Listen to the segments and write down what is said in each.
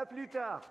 À plus tard.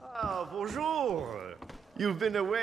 Ah, bonjour. You've been away